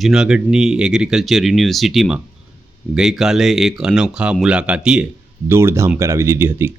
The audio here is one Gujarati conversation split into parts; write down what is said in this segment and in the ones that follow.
જૂનાગઢની એગ્રીકલ્ચર યુનિવર્સિટીમાં ગઈકાલે એક અનોખા મુલાકાતીએ દોડધામ કરાવી દીધી હતી.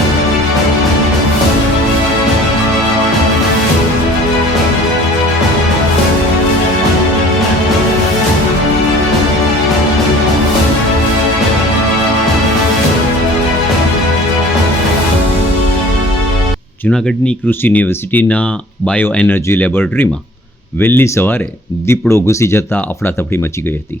જૂનાગઢની કૃષિ યુનિવર્સિટીના બાયો એનર્જી લેબોરેટરીમાં વહેલી સવારે દીપડો ઘૂસી જતાં અફડાતફડી મચી ગઈ હતી.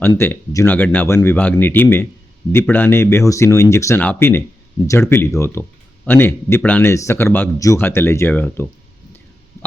અંતે જૂનાગઢના વન વિભાગની ટીમે દીપડાને બેહોશીનું ઇન્જેક્શન આપીને ઝડપી લીધો હતો અને દીપડાને સકરબાગ જૂ ખાતે લઈ જવ્યો હતો.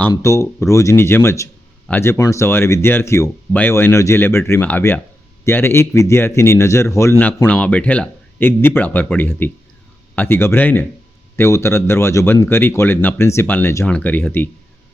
આમ તો રોજની જેમ જ આજે પણ સવારે વિદ્યાર્થીઓ બાયો એનર્જી લેબોરેટરીમાં આવ્યા ત્યારે એક વિદ્યાર્થીની નજર હોલના ખૂણામાં બેઠેલા એક દીપડા પર પડી હતી. આથી ગભરાઈને તેઓ તરત દરવાજો બંધ કરી કોલેજના પ્રિન્સિપાલને જાણ કરી હતી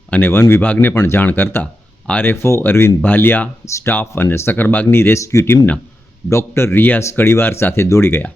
અને વન વિભાગને પણ જાણ કરતા આરએફઓ અરવિંદ ભાલિયા, સ્ટાફ અને સકરબાગની રેસ્ક્યુ ટીમના ડૉક્ટર રિયાઝ કડીવાર સાથે દોડી ગયા.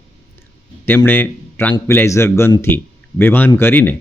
તેમણે ટ્રાન્કવિલાઇઝર ગનથી બેભાન કરીને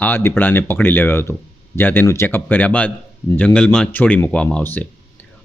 આ દીપડાને પકડી લેવાયો હતો, જ્યાં તેનું ચેકઅપ કર્યા બાદ જંગલમાં છોડી મૂકવામાં આવશે.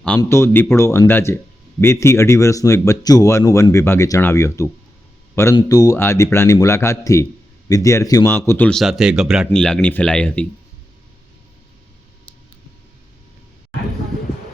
આમ તો દીપડો અંદાજે બેથી અઢી વર્ષનું એક બચ્ચું હોવાનું વન વિભાગે જણાવ્યું હતું. પરંતુ આ દીપડાની મુલાકાતથી વિદ્યાર્થીઓમાં કુતુલ સાથે ગભરાટની લાગણી ફેલાઈ હતી.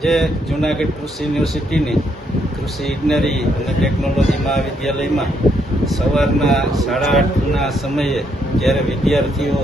જે જુનાગઢ કૃષિ યુનિવર્સિટીની કૃષિ ઇજનેરી અને ટેકનોલોજી મહાવિદ્યાલયમાં સવારના સાડા આઠના સમયે જ્યારે વિદ્યાર્થીઓ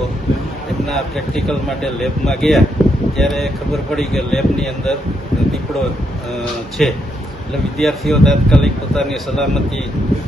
એમના પ્રેક્ટિકલ માટે લેબમાં ગયા, ત્યારે ખબર પડી કે લેબની અંદર દીપડો છે. એટલે વિદ્યાર્થીઓ તાત્કાલિક પોતાની સલામતી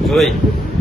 જોઈ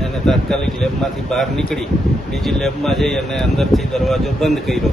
અને તાત્કાલિક લેબમાંથી બહાર નીકળી. બીજી લેબમાં જઈ અને અંદરથી દરવાજો બંધ કર્યો.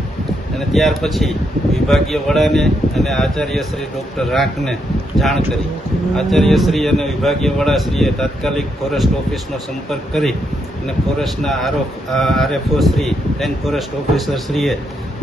અને ત્યાર પછી વિભાગીય વડાને અને આચાર્ય શ્રી ડૉક્ટર રાંકને જાણ કરી. આચાર્ય શ્રી અને વિભાગીય વડાશ્રીએ તાત્કાલિક ફોરેસ્ટ ઓફિસનો સંપર્ક કરી અને ફોરેસ્ટના આરો RFO Shri and forest officer શ્રીએ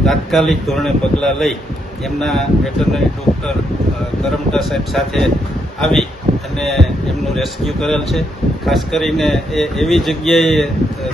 તાત્કાલિક ધોરણે પગલાં લઈ એમના વેટરનરી ડૉક્ટર કરમટા સાહેબ સાથે આવી અને એમનું રેસ્ક્યુ કરેલ છે. ખાસ કરીને એ એવી જગ્યાએ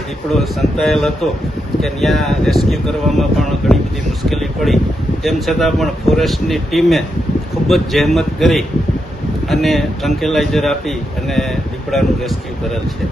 દીપડો સંતાયેલ હતો કે ત્યાં રેસ્ક્યુ કરવામાં પણ ઘણી બધી મુશ્કેલી પડી. તેમ છતાં પણ ફોરેસ્ટની ટીમે ખૂબ જ જહેમત કરી અને ટ્રંકેલાઇઝર આપી અને દીપડાનું રેસ્ક્યુ કરેલ છે.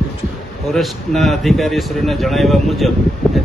ફોરેસ્ટના અધિકારીશ્રીને જણાવ્યા મુજબ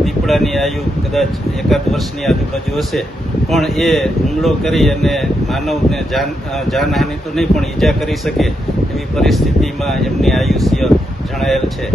દીપડાની આયુ કદાચ એકાદ વર્ષની આજુબાજુ હશે, પણ એ હુમલો કરી અને માનવને જાન જાનહાનિ તો નહીં, પણ ઈજા કરી શકે એવી પરિસ્થિતિમાં એમની આયુષ્ય જણાયેલ છે.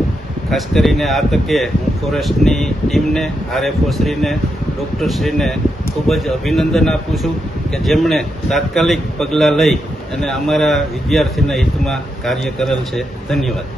ખાસ કરીને આ તકે હું ફોરેસ્ટની ટીમને આરએફઓ શ્રીને ડૉક્ટરશ્રીને ખૂબ જ અભિનંદન આપું છું કે જેમણે તાત્કાલિક પગલાં લઈ અને અમારા વિદ્યાર્થીના હિતમાં કાર્ય કરેલ છે. ધન્યવાદ.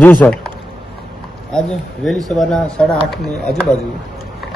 જી સર. આજ વહેલી સવારના સાડા આઠની આજુબાજુ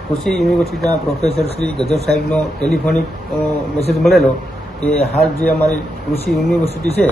કૃષિ યુનિવર્સિટીના પ્રોફેસર શ્રી ગજર સાહેબનો ટેલિફોનિક મેસેજ મળેલો કે હાલ જે અમારી કૃષિ યુનિવર્સિટી છે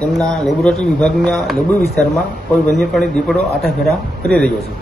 તેમના લેબોરેટરી વિભાગના લેબુ વિસ્તારમાં કોઈ વન્યપ્રાણી દીપડો આટાફેરા કરી રહ્યો છે.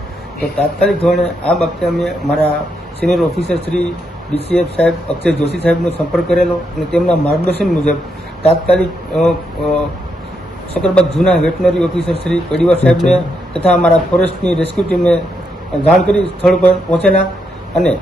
તો તાત્કાલિક ધોરણે આ બાબતે અમે મારા સિનિયર ઓફિસર શ્રી ડીસીએફ સાહેબ અક્ષય જોશી સાહેબનો સંપર્ક કરેલો અને તેમના માર્ગદર્શન મુજબ તાત્કાલિક સકરબાગ જૂના વેટનરી ઓફિસર શ્રી કડીવાર સાહેબને તથા અમારા ફોરેસ્ટની રેસ્ક્યુ ટીમને જાણ કરી સ્થળ પર પહોંચેલા અને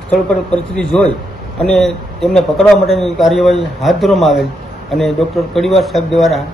સ્થળ પર પરિસ્થિતિ જોઈ અને તેમને પકડવા માટેની કાર્યવાહી હાથ ધરવામાં આવેલ અને ડૉક્ટર કડીવાર સાહેબ દ્વારા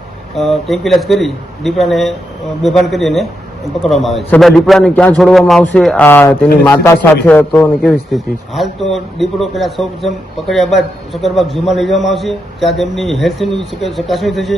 ટેન્કિલાસ કરી દીપડાને બેભાન કરી અને પકડવામાં આવે છે. સદા દીપડાને ક્યાં છોડવામાં આવશે? આ તેની માતા સાથે હતો અને કેવી સ્થિતિ છે? હાલ તો દીપડો પેલા સૌ પ્રથમ પકડ્યા બાદ સકરબાગ ઝૂમાં લઈ જવામાં આવશે ત્યાં તેમની હેલ્થની ચક- ચકાસણી થશે.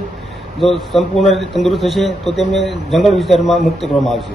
જો સંપૂર્ણ રીતે તંદુરસ્ત થશે તો તેમને જંગલ વિસ્તારમાં મુક્ત કરવામાં આવશે.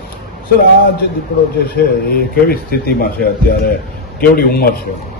સર આ જે દીપડો જે છે એ કેવી સ્થિતિમાં છે અત્યારે? કેવડી ઉંમર છે?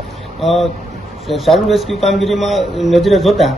ચાલુ રેસ્ક્યુ કામગીરીમાં નજરે જોતા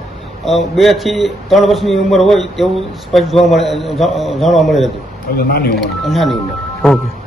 બેથી ત્રણ વર્ષની ઉંમર હોય તેવું સ્પષ્ટ જોવા મળે જાણવા મળેલ હતું. નાની ઉંમર. નાની ઉંમર. ઓકે.